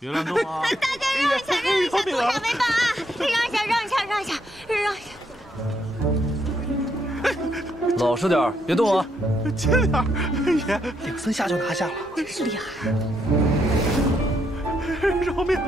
别乱动啊！大家让一下，让一下，多少为本啊！让一下，让一下，让一下，让一下。老实点别动啊！轻点爷，两三下就拿下了，真是厉害！饶命！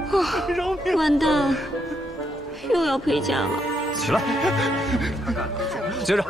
饶命！完蛋了，又要赔价了。起来，接着。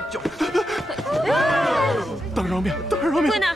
大人饶命！大人饶命！跪那。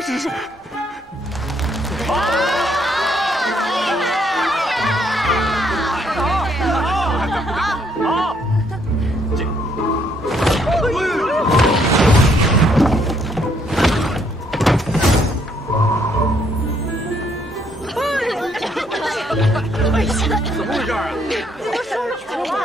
是是是。怎么回事啊？我受了苦了。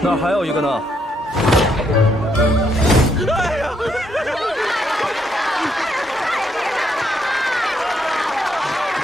那还有一个呢？哎呀！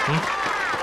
嗯，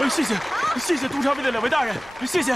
哎，谢谢，谢谢督察卫的两位大人，谢谢。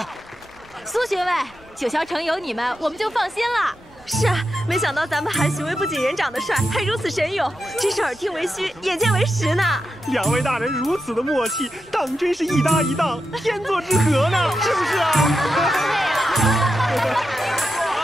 苏学卫，九霄城有你们，我们就放心了。是啊，没想到咱们韩行为不仅人长得帅，还如此神勇，真是耳听为虚，眼见为实呢。两位大人如此的默契，当真是一搭一档，天作之合呢，是不是啊？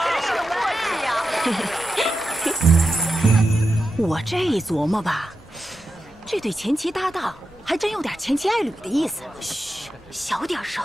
真是有默契呀！我这一琢磨吧，这对前妻搭档还真有点前妻爱侣的意思。嘘，小点声，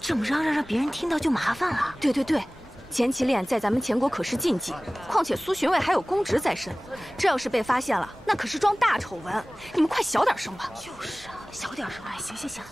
这么嚷嚷让别人听到就麻烦了。对对对。前妻恋在咱们前国可是禁忌，况且苏巡卫还有公职在身，这要是被发现了，那可是桩大丑闻。你们快小点声吧。就是啊，小点声。哎，行行行，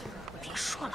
别说了。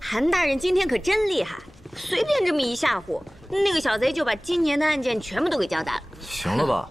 韩大人今天可真厉害，随便这么一吓唬，那个小贼就把今年的案件全部都给交代了。行了吧，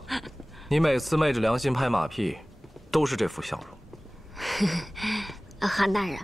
你每次昧着良心拍马屁，都是这副笑容。韩大人，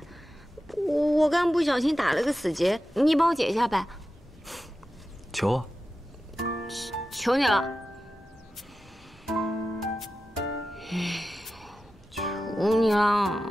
我刚不小心打了个死结，你帮我解一下呗。求啊！求你了！求你了！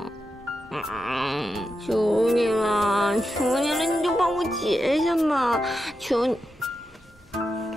求你了！求你了！你就帮我解一下嘛！求你！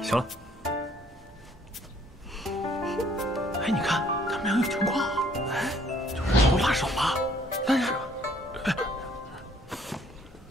行了。哎，你看他们俩有情况，哎，就是都拉手了。但是，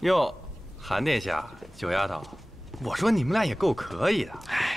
哟，韩殿下，九丫头，我说你们俩也够可以的，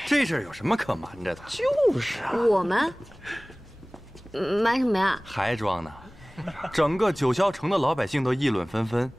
这事儿有什么可瞒着的？就是啊，我们瞒什么呀？还装呢？整个九霄城的老百姓都议论纷纷，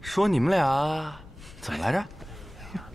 说你们俩怎么来着？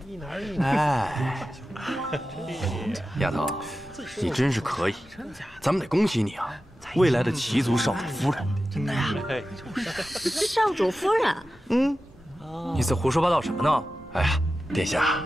一男一女。哎，丫头，你真是可以，咱们得恭喜你啊！未来的齐族少主夫人，真的呀？少主夫人，嗯，你在胡说八道什么呢？哎呀，殿下，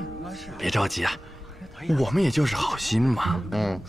别着急啊，我们也就是好心嘛。嗯，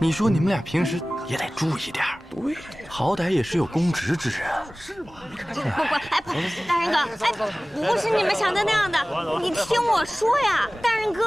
你说你们俩平时也得注意点对，好歹也是有公职之人。是吧？不不不，哎，大人哥，哎，不是你们想的那样的，你听我说呀，大人哥，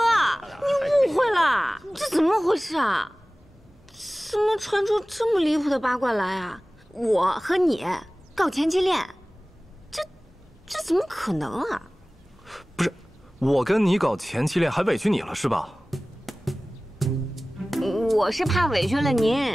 你误会了，这怎么回事啊？怎么传出这么离谱的八卦来啊？我和你搞前妻恋，这这怎么可能啊？不是，我跟你搞前妻恋还委屈你了是吧？我是怕委屈了您，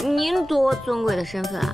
您多尊贵的身份啊！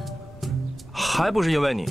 还不是因为你，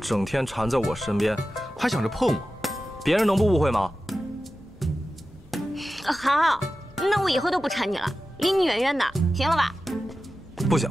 整天缠在我身边，还想着碰我，别人能不误会吗？好，那我以后都不缠你了。离你远远的，行了吧？不行。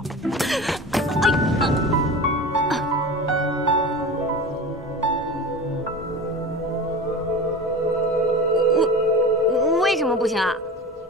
为为什么不行啊？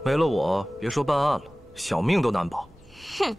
没了我，别说办案了，小命都难保。哼，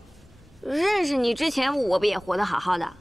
认识你之前，我不也活得好好的？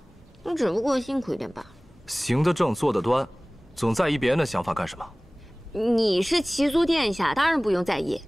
你只不过辛苦一点罢了。行得正，坐得端，总在意别人的想法干什么？你是齐族殿下，当然不用在意。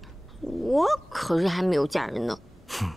我可是还没有嫁人呢。哼，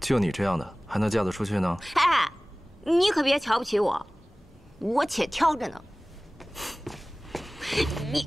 就你这样的，还能嫁得出去呢？哎，你可别瞧不起我，我且挑着呢。你，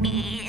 你，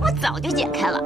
我早就解开了。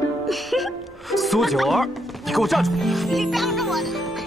苏九儿。你给我站住！你当着我的！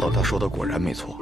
老大说的果然没错，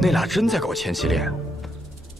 那俩真在搞前妻恋。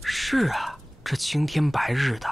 是啊，这青天白日的，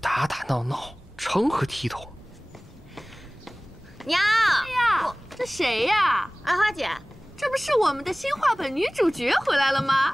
打打闹闹，成何体统？娘，哎呀，这谁呀？阿花姐，这不是我们的新画本女主角回来了吗？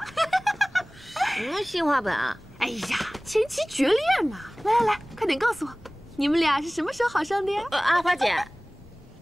什么新画本啊？哎呀，前妻绝恋呐！来来来，快点告诉我，你们俩是什么时候好上的呀？呃，阿花姐，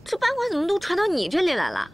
这八卦怎么都传到你这里来了？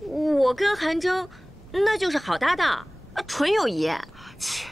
我跟韩征，那就是好搭档，纯友谊。切，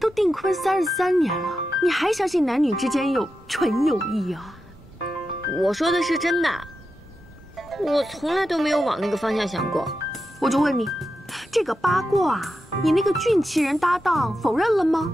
都订婚三十三年了，你还相信男女之间有纯友谊啊？我说的是真的，我从来都没有往那个方向想过。我就问你。这个八卦，你那个俊奇人搭档否认了吗？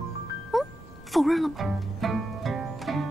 嗯，否认了吗？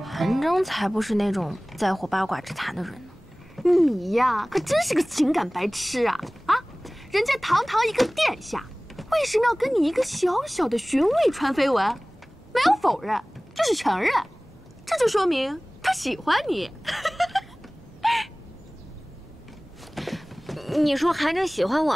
韩征才不是那种在乎八卦之谈的人呢。你呀，可真是个情感白痴啊！啊，人家堂堂一个殿下，为什么要跟你一个小小的巡卫传绯闻？没有否认，就是承认，这就说明他喜欢你。你说韩征喜欢我？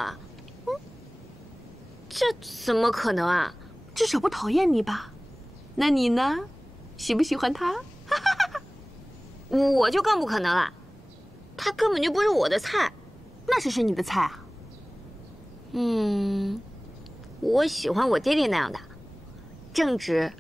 嗯这怎么可能啊？至少不讨厌你吧？那你呢？喜不喜欢他？我就更不可能了，他根本就不是我的菜。那谁是你的菜啊？嗯，我喜欢我爹爹那样的，正直、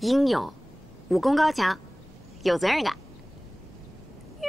英勇、武功高强、有责任感。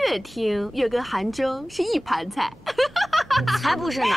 越听越跟韩征是一盘菜。才不是呢。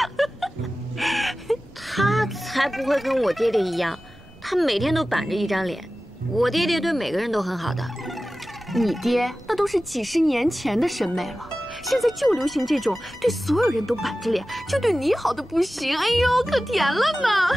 他才不会跟我爹爹一样，他每天都板着一张脸。我爹爹对每个人都很好的。你爹那都是几十年前的审美了，现在就流行这种对所有人都板着脸，就对你好的不行。哎呦，可甜了呢！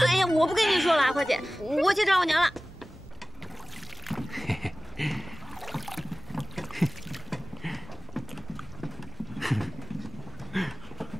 哎呀，我不跟你说了，花姐，我去找我娘了。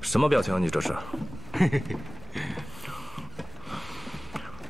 什么表情啊？你这是？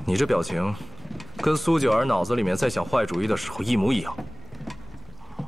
你这表情，跟苏九儿脑子里面在想坏主意的时候一模一样。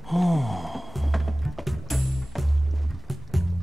哦，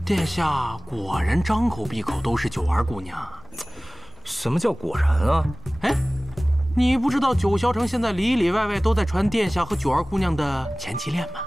殿下果然张口闭口都是九儿姑娘。什么叫果然啊？哎，你不知道九霄城现在里里外外都在传殿下和九儿姑娘的前妻恋吗？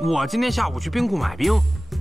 我今天下午去兵库买兵，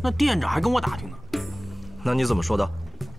那店长还跟我打听呢。那你怎么说的？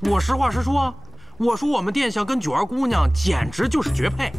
我实话实说，我说我们殿下跟九儿姑娘简直就是绝配。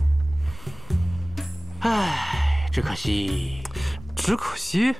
唉，只可惜，只可惜，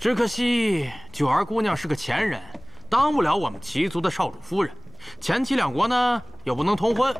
只可惜九儿姑娘是个前人，当不了我们齐族的少主夫人。前齐两国呢又不能通婚，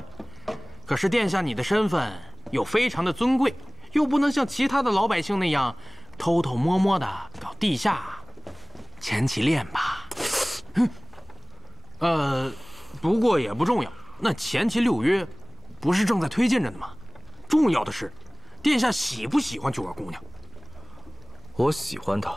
可是殿下你的身份又非常的尊贵，又不能像其他的老百姓那样偷偷摸摸的搞地下前妻恋吧？呃，不过也不重要。那前期六约，不是正在推进着呢吗？重要的是，殿下喜不喜欢九儿姑娘？我喜欢她。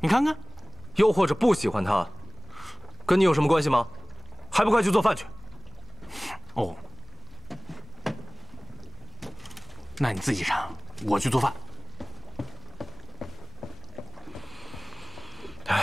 你看看，又或者不喜欢他，跟你有什么关系吗？还不快去做饭去！哦，那你自己尝，我去做饭。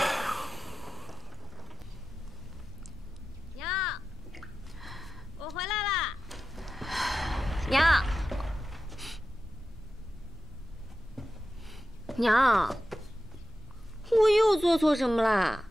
娘。我回来了娘，娘，我又做错什么了？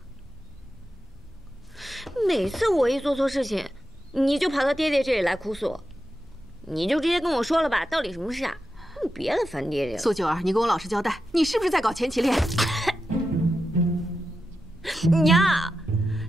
每次我一做错事情，你就跑到爹爹这里来哭诉，你就直接跟我说了吧，到底什么事啊？你别来烦爹爹了。苏九儿，你跟我老实交代，你是不是在搞前妻恋？娘，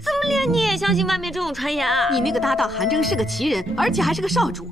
怎么连你也相信外面这种传言啊？你那个搭档韩征是个奇人，而且还是个少主。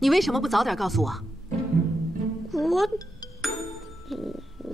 你为什么不早点告诉我？我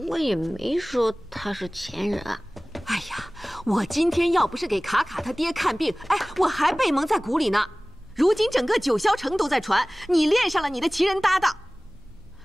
我也没说他是前人啊。哎呀，我今天要不是给卡卡他爹看病，哎，我还被蒙在鼓里呢。如今整个九霄城都在传你恋上了你的奇人搭档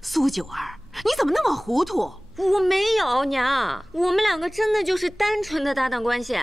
苏九儿，你怎么那么糊涂？我没有娘，我们两个真的就是单纯的搭档关系。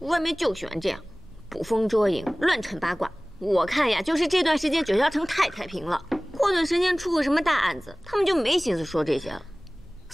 外面就喜欢这样，捕风捉影，乱传八卦。我看呀，就是这段时间九霄城太太平了，过段时间出个什么大案子，他们就没心思说这些了。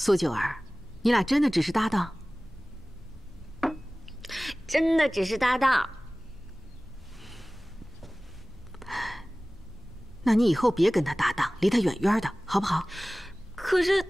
苏九儿，你俩真的只是搭档？真的只是搭档。那你以后别跟他搭档，离他远远的，好不好？可是，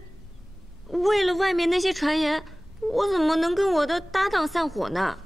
为了外面那些传言，我怎么能跟我的搭档散伙呢？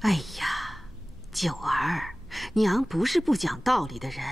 哎呀，九儿，娘不是不讲道理的人。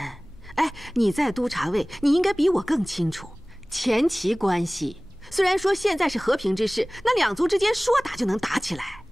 哎，你在督察卫，你应该比我更清楚前妻关系。虽然说现在是和平之事，那两族之间说打就能打起来。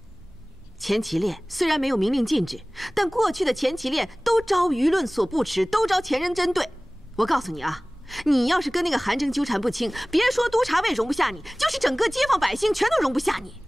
前旗恋虽然没有明令禁止，但过去的前旗恋都招舆论所不齿，都招前人针对。我告诉你啊，你要是跟那个韩征纠缠不清，别说督察卫容不下你，就是整个街坊百姓全都容不下你。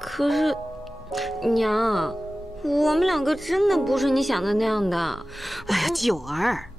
可是，娘，我们两个真的不是你想的那样的。哎呀，九儿，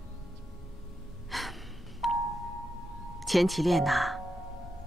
前旗链呐，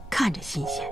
看着新鲜。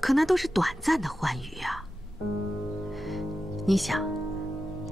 可那都是短暂的欢愉啊！你想，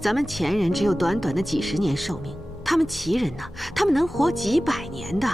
咱们前人只有短短的几十年寿命，他们齐人呢，他们能活几百年的。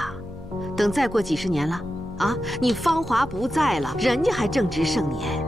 等再过几十年了，啊，你芳华不在了，人家还正值盛年，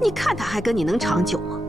你看他还跟你能长久吗？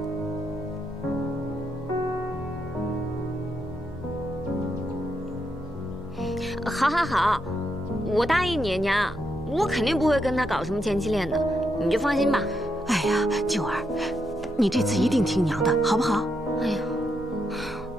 好，好，好，我答应你，娘，我肯定不会跟他搞什么前妻恋的。你就放心吧。哎呀，九儿，你这次一定听娘的，好不好？哎呀，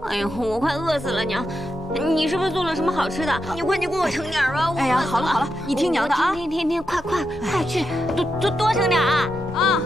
哎呀，我快饿死了，娘，你是不是做了什么好吃的？你快去给我盛点吧。哎呀，好了好了，你听娘的啊！听听听，快快快去，多多多盛点啊啊！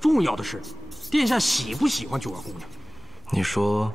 重要的是，殿下喜不喜欢九儿姑娘？你说，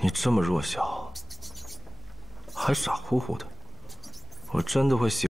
你这么弱小，还傻乎乎的，我真的会喜？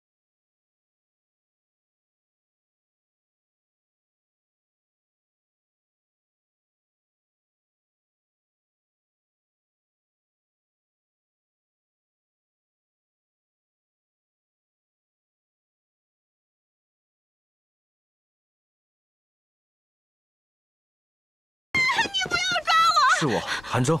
是我，韩征。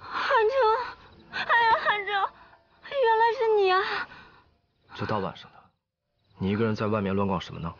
韩征，哎呀，韩征，原来是你啊！这大晚上的，你一个人在外面乱逛什么呢？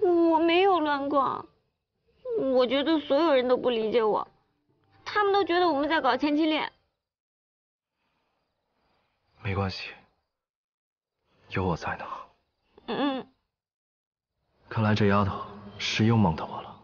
我没有乱逛，我觉得所有人都不理解我，他们都觉得我们在搞前妻恋。没关系，有我在呢。嗯。看来这丫头是又梦到我了。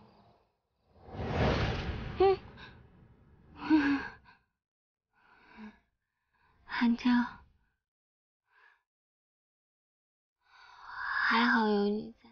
韩征，还好有你在。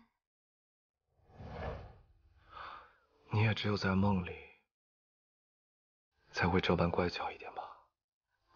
你也只有在梦里，才会这般乖巧一点吧？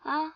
啊。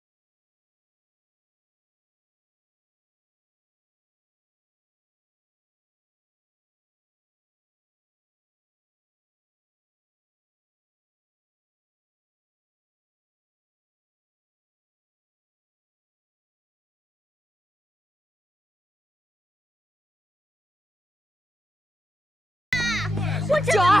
九儿，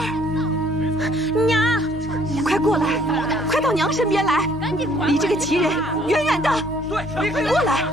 娘，你快过来，快到娘身边来，离这个奇人远远的。对，过来。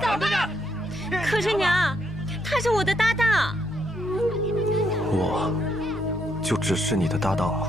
走吧。可是娘，他是我的搭档。我，就只是你的搭档吗？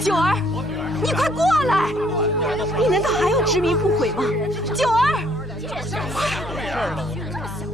九儿，你快过来！你难道还要执迷不悔吗？九儿。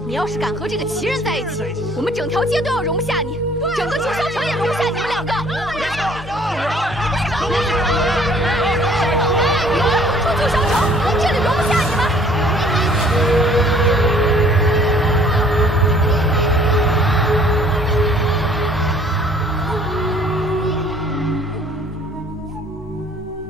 你要是敢和这个奇人在一起，我们整条街都要容不下你，整个九霄城也容不下你们两个。出九霄城，这里容不下你们。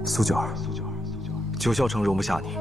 苏九儿，九霄城容不下你，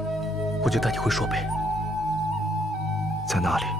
我就带你回朔北，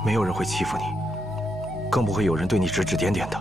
没有人会欺负你，更不会有人对你指指点点的。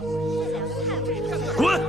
滚！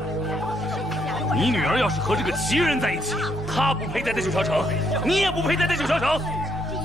你女儿要是和这个奇人在一起，她不配待在九霄城，你也不配待在九霄城，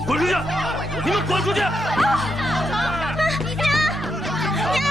滚出去！你们滚出去！娘，娘，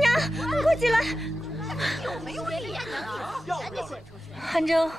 娘，快起来！韩征，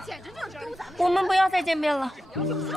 我们不要再见面了，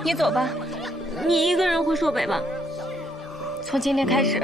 你走吧，你一个人回朔北吧。从今天开始，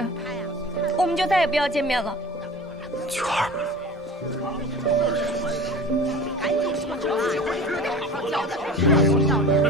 我们就再也不要见面了。九儿，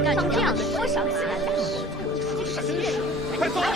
干成这样的多伤心啊！快走吧！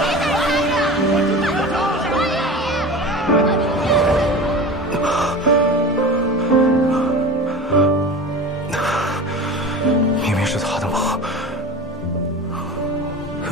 别在这待着！明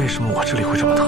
为什么我这里会这么疼？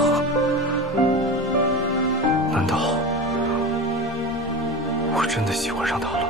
难道我真的喜欢上他了？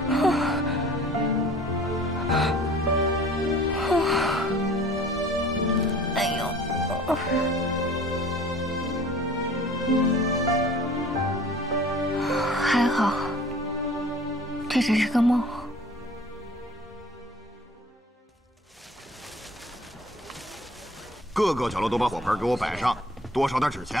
各个角落都把火盆给我摆上，多烧点纸钱。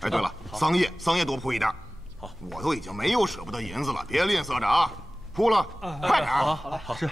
哎，对了，桑叶，桑叶多铺一点。好，我都已经没有舍不得银子了，别吝啬着啊！铺了，快点！好，好，好，是。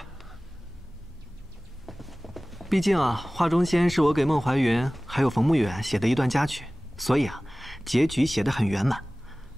毕竟啊，《画中仙》是我给孟怀云还有冯慕远写的一段佳曲，所以啊，结局写得很圆满。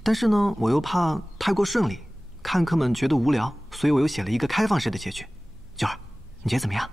但是呢，我又怕太过顺利，看客们觉得无聊，所以我又写了一个开放式的结局。九儿，你觉得怎么样？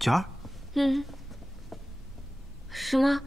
九儿，嗯，什么？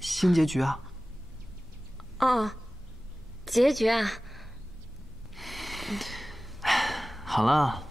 新结局啊？哦，结局啊？好了，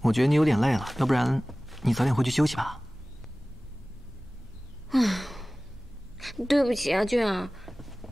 我觉得你有点累了，要不然你早点回去休息吧。嗯，对不起啊，俊儿，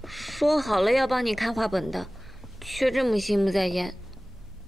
说好了要帮你看画本的，却这么心不在焉。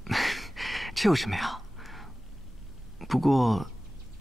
这有什么呀？不过，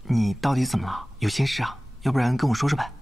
你到底怎么了？有心事啊？要不然跟我说说呗。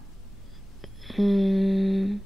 嗯，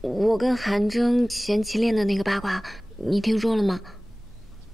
我跟韩征前期练的那个八卦，你听说了吗？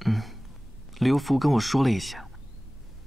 嗯，刘福跟我说了一些。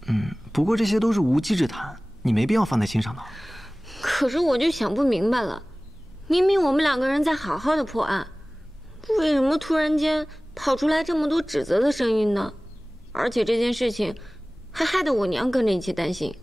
嗯，不过这些都是无稽之谈，你没必要放在心上的。可是我就想不明白了，明明我们两个人在好好的破案，为什么突然间跑出来这么多指责的声音呢？而且这件事情还害得我娘跟着一起担心，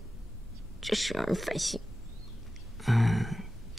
真是让人烦心。嗯，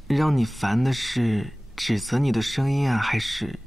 让你烦的是指责你的声音啊，还是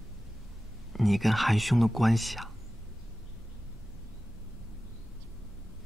你跟韩兄的关系啊？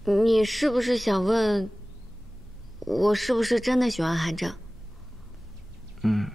你是不是想问，我是不是真的喜欢韩正？嗯。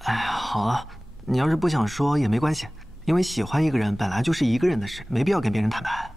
哎，好了，你要是不想说也没关系，因为喜欢一个人本来就是一个人的事，没必要跟别人坦白。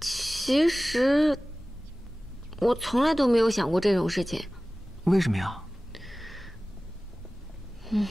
其实，我从来都没有想过这种事情。为什么呀？嗯，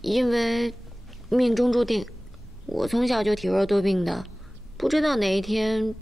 因为命中注定，我从小就体弱多病的，不知道哪一天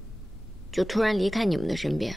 就突然离开你们的身边。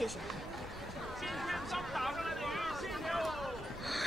谢谢。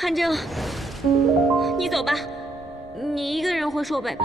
韩正，你走吧，你一个人回朔北吧。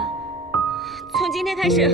从今天开始，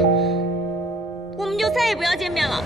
我们就再也不要见面了。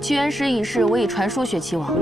屈原师已逝，我已传书雪齐王。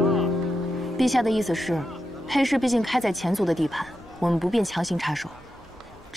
陛下的意思是，黑市毕竟开在前族的地盘，我们不便强行插手，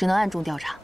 只能暗中调查。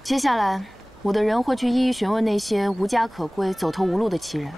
接下来，我的人会去一一询问那些无家可归、走投无路的奇人，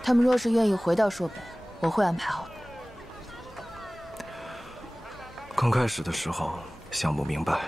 他们若是愿意回到朔北，我会安排好。刚开始的时候想不明白，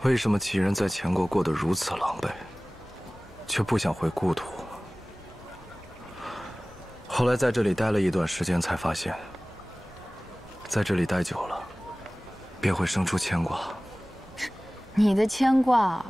为什么齐人在前国过得如此狼狈，却不想回故土。后来在这里待了一段时间，才发现，在这里待久了，便会生出牵挂。你的牵挂，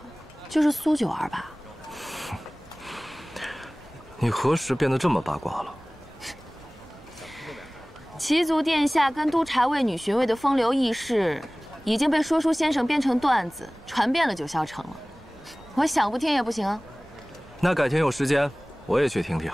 就是苏九儿吧？你何时变得这么八卦了？齐族殿下跟督察卫女巡卫的风流轶事，已经被说书先生编成段子，传遍了九霄城了。我想不听也不行啊。那改天有时间，我也去听听。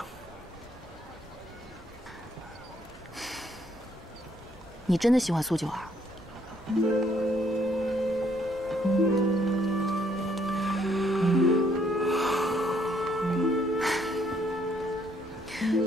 你真的喜欢苏九儿？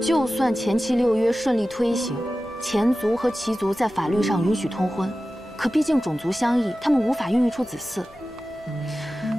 就算前期六约顺利推行，前族和齐族在法律上允许通婚，可毕竟种族相异，他们无法孕育出子嗣。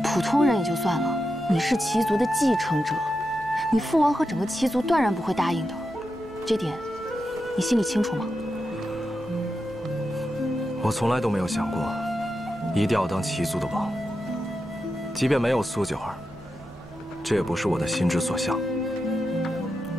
普通人也就算了，你是齐族的继承者，你父王和整个齐族断然不会答应的，这点你心里清楚吗？我从来都没有想过，一定要当齐族的王。即便没有苏九儿，这也不是我的心之所向。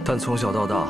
但从小到大，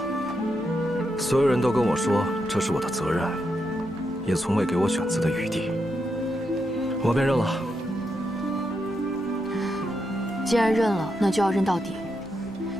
所有人都跟我说这是我的责任，也从未给我选择的余地。我便认了。既然认了，那就要认到底。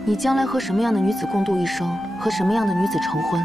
你将来和什么样的女子共度一生，和什么样的女子成婚，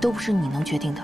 都不是你能决定的。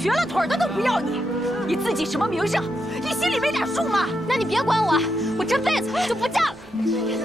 瘸了腿的都不要你，你自己什么名声？你心里没点数吗？那你别管我，我这辈子就不嫁了。你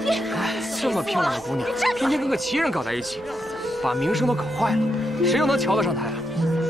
这么漂亮的姑娘，天天跟个奇人搞在一起，把名声都搞坏了，谁又能瞧得上她呀？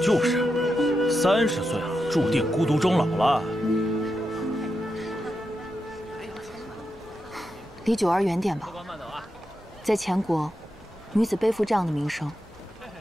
就是，三十岁了，注定孤独终老了。离九儿远点吧，在前国，女子背负这样的名声。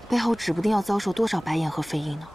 背后指不定要遭受多少白眼和非议呢。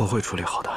我会处理好的。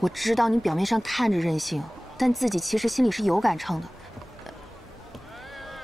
我知道你表面上看着任性，但自己其实心里是有杆秤的。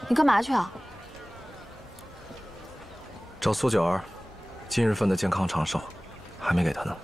你干嘛去啊？找苏九儿，今日份的健康长寿，还没给她呢。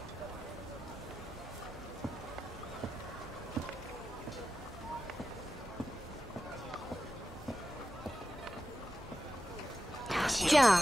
俊儿，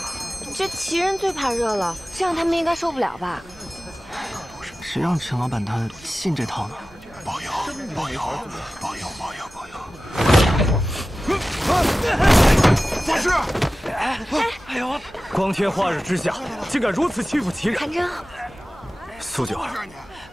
这齐人最怕热了，这样他们应该受不了吧？谁让陈老板他信这套呢？保佑，保佑，保佑，保佑，保佑！法师，哎，哎呦！光天化日之下，竟敢如此欺负齐人！韩正，苏九儿，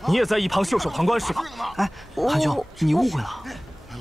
你也在一旁袖手旁观是吧？哎，韩兄，你误会了。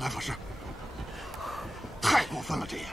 来，法师，太过分了，这也。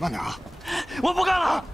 慢点啊！我不干了。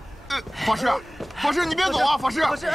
法师，法师，你别走啊！法师，法师，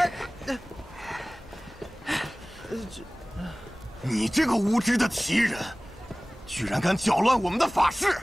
你这个无知的奇人，居然敢搅乱我们的法事！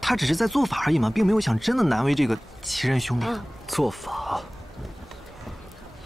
他只是在做法而已嘛，并没有想真的难为这个奇人兄弟。做法？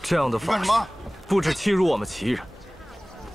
这样的法干什么？不止欺辱我们奇人，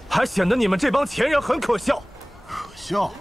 还显得你们这帮前人很可笑。可笑？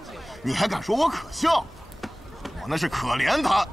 你还敢说我可笑？我那是可怜他。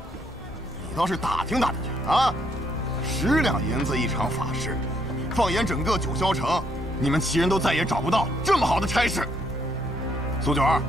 你倒是打听打听去啊！十两银子一场法事，放眼整个九霄城，你们齐人都再也找不到这么好的差事。苏九儿，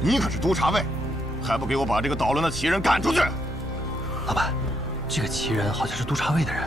你可是督察卫，还不给我把这个捣乱的齐人赶出去！老板，这个齐人好像是督察卫的人，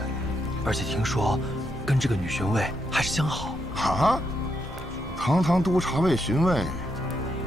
而且听说跟这个女巡卫还是相好。啊！堂堂督察卫巡卫，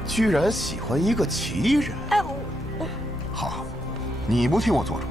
居然喜欢一个齐人！哎，我我好。你不替我做主，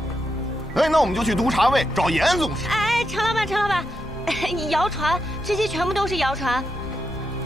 哎，那我们就去督察卫找严总使。哎，陈老板，陈老板，你谣传，这些全部都是谣传。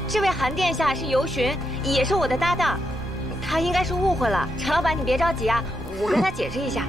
这位韩殿下是游巡，也是我的搭档，他应该是误会了。陈老板，你别着急啊，我跟他解释一下。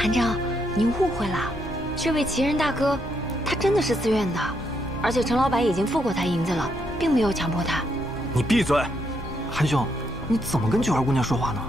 韩章，你误会了，这位奇人大哥，他真的是自愿的，而且陈老板已经付过他银子了，并没有强迫他。你闭嘴，韩兄，你怎么跟九儿姑娘说话呢？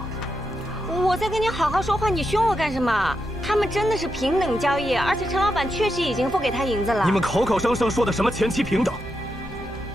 我在跟你好好说话，你凶我干什么？他们真的是平等交易，而且陈老板确实已经付给他银子了。你们口口声声说的什么前期平等，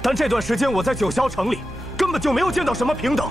但这段时间我在九霄城里根本就没有见到什么平等。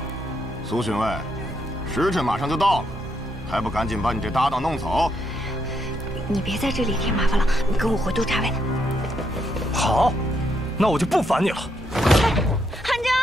苏巡卫，时辰马上就到了，还不赶紧把你这搭档弄走？你别在这里添麻烦了，你跟我回督察卫。好，那我就不烦你了。哎韩正，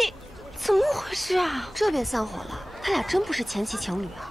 你怎么回事啊？这边散伙了，他俩真不是前妻情侣啊！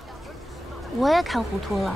我也看糊涂了，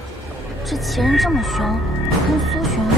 这奇人这么凶，跟苏巡卫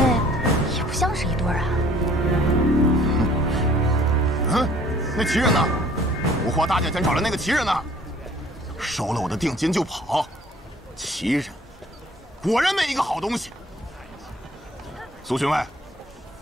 也不像是一对啊。嗯，那奇人呢？五花大价钱找来那个奇人呢？收了我的定金就跑，奇人果然没一个好东西。苏巡卫，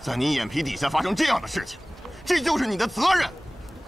在你眼皮底下发生这样的事情，这就是你的责任。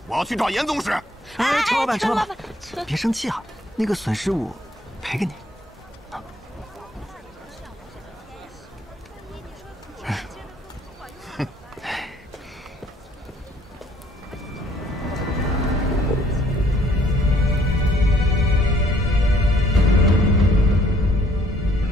我要去找严总使。哎，陈老板，陈老板，别生气啊，那个损失我赔给你。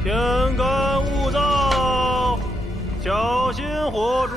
天干物燥，小心火烛。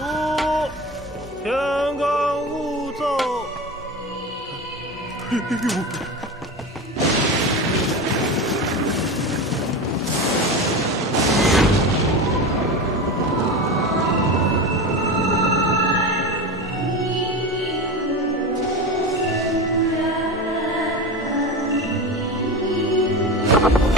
天干物燥。哎呦！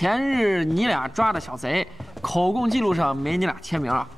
前日你俩抓的小贼，口供记录上没你俩签名啊，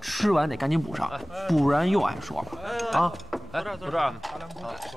吃完得赶紧补上，不然又挨说了啊。哎，坐这儿。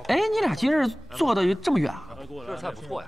哎，你俩今日坐的这么远啊？这菜不错呀。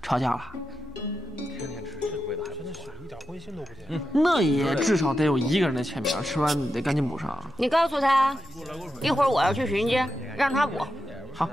吵架了？天天吃这味道，真的是一点荤腥都不见。嗯，那也至少得有一个人的签名，吃完得赶紧补上。你告诉他，一会儿我要去巡街，让他补。好。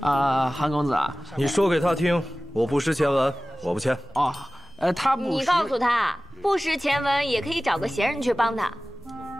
啊，韩公子，你说给他听，我不识前文，我不签。哦，呃，他不。你告诉他，不识前文也可以找个闲人去帮他。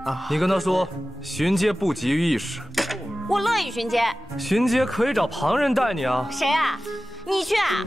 啊，你跟他说，巡街不急于一时。我乐意巡街。巡街可以找旁人带你啊。谁啊？你去啊？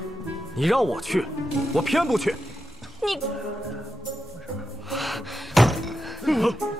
你让我去，我偏不去。你，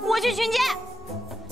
我去巡街。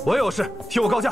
我有事，替我告假。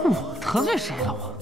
我得罪谁了？我。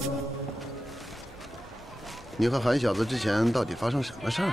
你和韩小子之前到底发生什么事儿？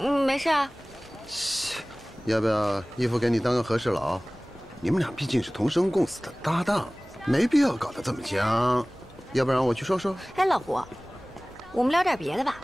嗯，没事啊。要不要义父给你当个和事佬？你们俩毕竟是同生共死的搭档，没必要搞得这么僵。要不然我去说说。哎，老胡，我们聊点别的吧。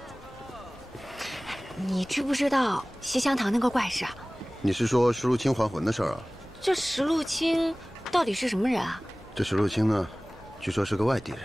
你知不知道西厢堂那个怪事啊？你是说石路清还魂的事儿啊？这石路清到底是什么人啊？这石路清呢，据说是个外地人。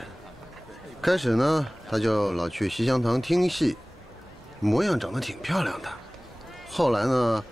开始呢，他就老去西厢堂听戏，模样长得挺漂亮的。后来呢，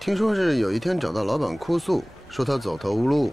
听说是有一天找到老板哭诉，说他走投无路。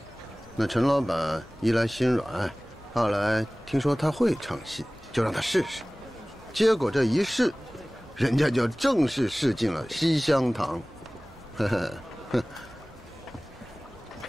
那陈老板一来心软。二来听说他会唱戏，就让他试试。结果这一试，人家就正式试进了西厢堂。呵呵，哼。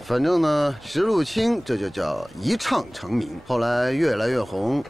反正呢，石露清这就叫一唱成名，后来越来越红。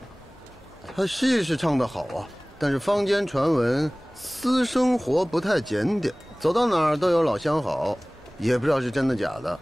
他戏是唱得好啊，但是坊间传闻私生活不太检点，走到哪儿都有老相好，也不知道是真的假的。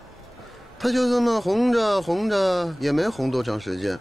他就这么红着红着，也没红多长时间，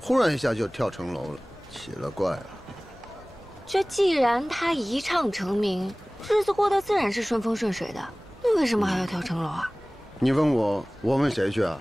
忽然一下就跳城楼了，奇了怪了。这既然他一唱成名，日子过得自然是顺风顺水的，那为什么还要跳城楼啊？你问我，我问谁去啊？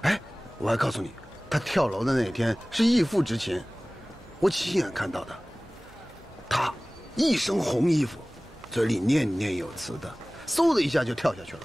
哎，我还告诉你，他跳楼的那天是义父执勤，我亲眼看到的。他一身红衣服，嘴里念念有词的，嗖的一下就跳下去了，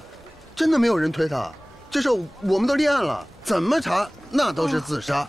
真的没有人推他。这事我们都立案了，怎么查那都是自杀。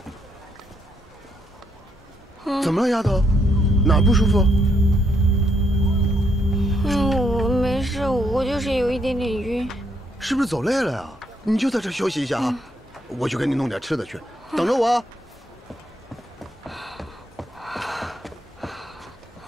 怎么了，丫头？哪不舒服？嗯，我没事，我就是有一点点晕。是不是走累了呀？你就在这休息一下啊，我去给你弄点吃的去，等着我啊。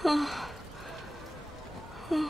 嗯，嗯，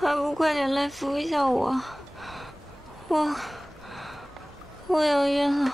还不快点来扶一下我，我我要晕了。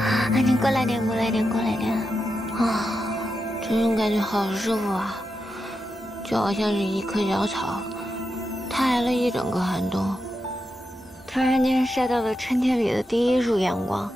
啊，你过来点，过来点，过来点。啊，这种感觉好舒服啊，就好像是一棵小草，它挨了一整个寒冬，突然间晒到了春天里的第一束阳光，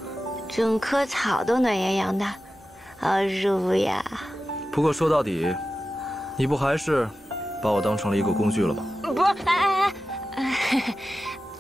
整棵草都暖洋洋的，好舒服呀。不过说到底，你不还是把我当成了一个工具了吗？不是，哎哎哎，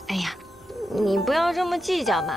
哎呀，你不要这么计较嘛。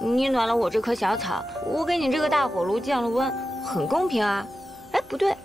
你暖了我这棵小草，我给你这个大火炉降了温，很公平啊。哎，不对，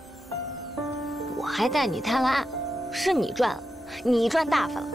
我还带你贪了案，是你赚了，你赚大发了。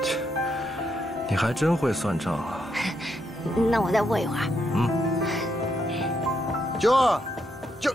切，你还真会算账啊。那我再握一会儿。嗯。九儿，九。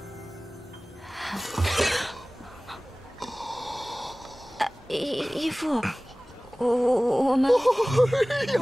义义父，我我我们。哎呀！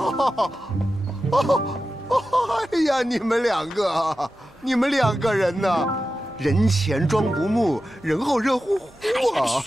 哎呀，你们两个，你们两个人呢？人前装不木，人后热乎乎啊！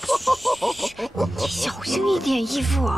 你小心一点，义父。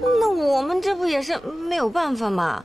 那我们这不也是没有办法嘛，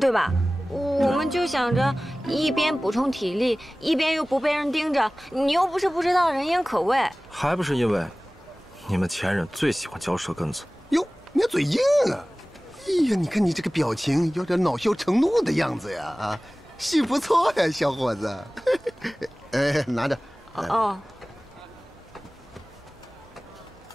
对吧？我们就想着一边补充体力，一边又不被人盯着。你又不是不知道人言可畏，还不是因为你们前任最喜欢嚼舌根子。哟，你嘴硬啊！哎呀，你看你这个表情，有点恼羞成怒的样子呀！啊，戏不错呀，小伙子。哎，拿着。哦。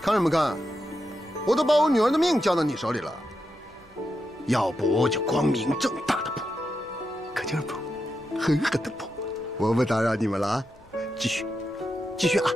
看什么看？我都把我女儿的命交到你手里了，要不就光明正大的补，可劲儿补，狠狠的补。我不打扰你们了啊，继续，继续啊！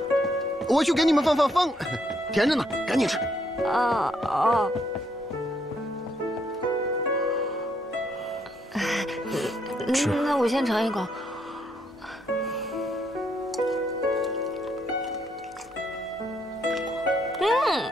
我去给你们放放风，甜着呢，赶紧吃。啊啊！吃。那我先尝一口。嗯，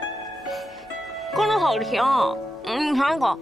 真的好甜啊！嗯，你尝一口。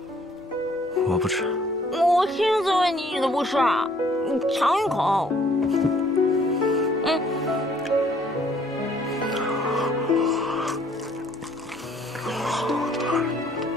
我不吃。我亲自喂你，你都不吃啊？你尝一口。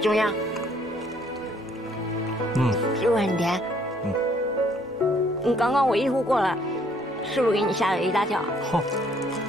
怎么样？嗯，是不是很甜？嗯。你刚刚我一呼过来，是不是给你吓了一大跳？哼，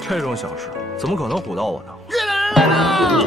这种小事怎么可能唬到我呢？越南人来了！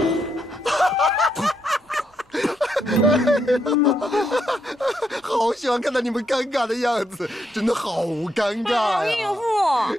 好喜欢看到你们尴尬的样子，真的好尴尬呀！义父，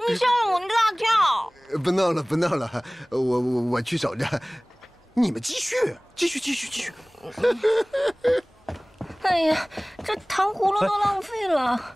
你吓了我一大跳。不闹了，不闹了，我我我去守着。你们继续，继续，继续，继续。哎呀，这糖葫芦都浪费了。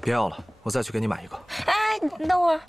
别要了，我再去给你买一个。哎，你等会儿。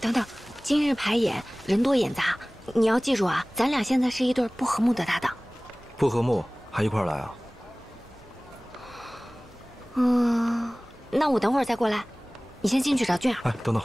等等，今日排演人多眼杂，你要记住啊，咱俩现在是一对不和睦的搭档。不和睦还一块来啊？嗯，那我等会儿再过来，你先进去找俊儿。哎，等等，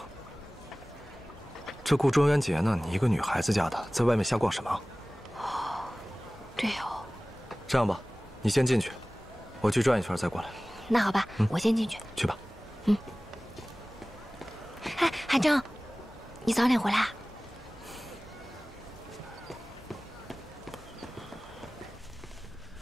这过中元节呢，你一个女孩子家的，在外面瞎逛什么？哦对哦。这样吧，你先进去，我去转一圈再过来。那好吧，我先进去。去吧。嗯。哎，海正，你早点回来。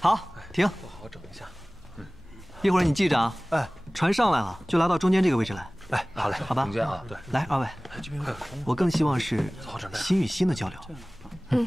好，停。不好好整一下。嗯。一会儿你记着啊。哎，船上来了就拉到中间这个位置来。哎，好嘞，好吧。中间啊，对。来，二位。这边有点空。我更希望是心与心的交流。嗯。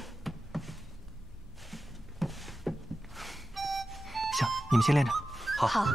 行，你们先练着。好。好。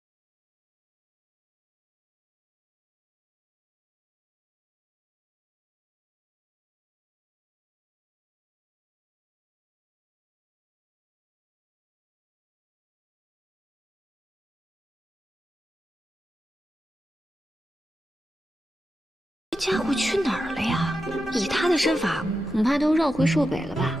家伙去哪儿了呀？以他的身法，恐怕都绕回朔北了吧？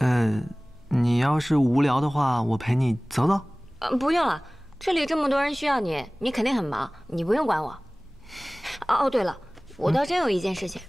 嗯，你要是无聊的话，我陪你走走。嗯，不用了，这里这么多人需要你，你肯定很忙，你不用管我。哦哦，对了，我倒真有一件事情，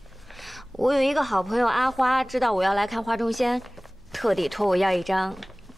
我有一个好朋友阿花，知道我要来看花中仙，特地托我要一张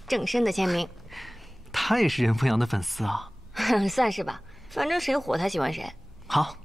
正身的签名。他也是任风阳的粉丝啊？算是吧，反正谁火他喜欢谁。好。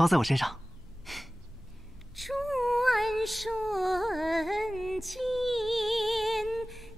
包在我身上。转瞬间，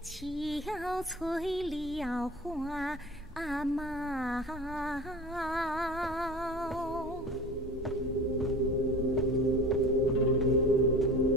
憔悴了花貌。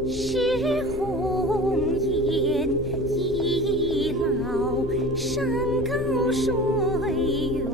是红颜易老，山高水远，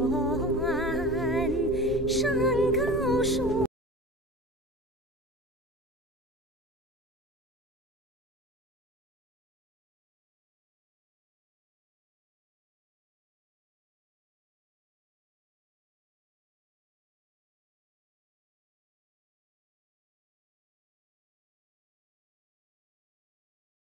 山高水。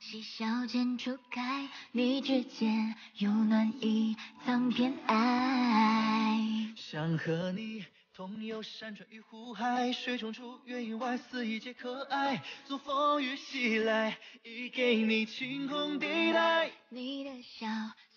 嬉笑间初开，你指尖有暖意藏偏爱。想和你同游山川与湖海，水中出月影外肆意皆可爱。纵风雨袭来，已给你晴空地带。你的笑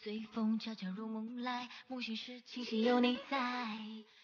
随风悄悄入梦来，梦醒时清醒有你在。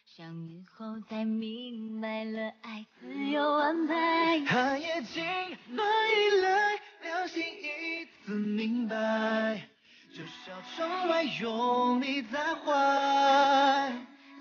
相遇后才明白了爱自有安排。寒夜静，暖意来。两心一次明白，就笑窗外拥你在怀，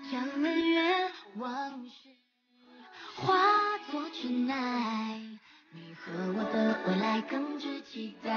将恩怨往事化作尘埃，你和我的未来更值期待。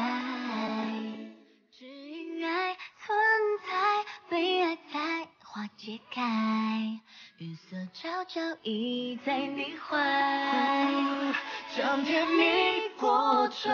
只因爱存在，被爱才花解开，月色悄悄倚在你怀。将甜蜜过成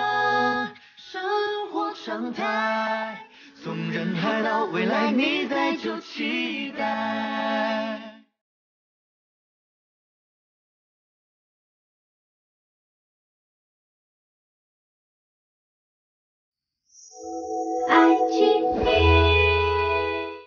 生活常态，从人海到未来，你在就期待。